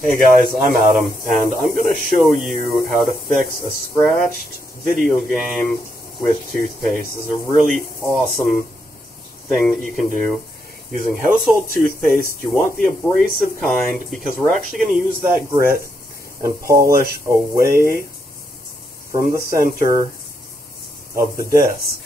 Hey guys, I'm Adam, and I'm going to show you how to fix a scratched video game with toothpaste. This is a really awesome thing that you can do. Using household toothpaste, you want the abrasive kind because we're actually going to use that grit and polish away from the center of the disc.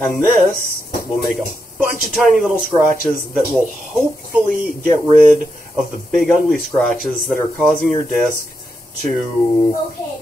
And this will make a bunch of tiny little scratches that will hopefully get rid of the big ugly scratches that are causing your disc to Okay,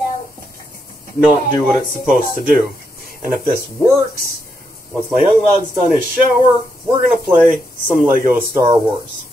not do what it's supposed to do. And if this works, once my young lad's done his shower, we're going to play some Lego Star Wars.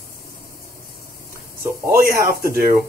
So all you have to do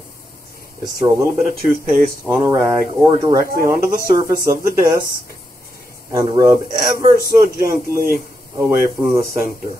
is throw a little bit of toothpaste on a rag or directly onto the surface of the disc and rub ever so gently away from the center.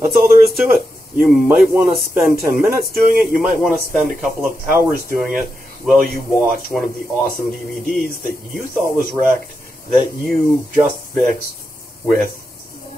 That's all there is to it. You might want to spend 10 minutes doing it. You might want to spend a couple of hours doing it while you watch one of the awesome DVDs that you thought was wrecked that you just fixed with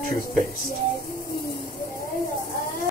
toothpaste.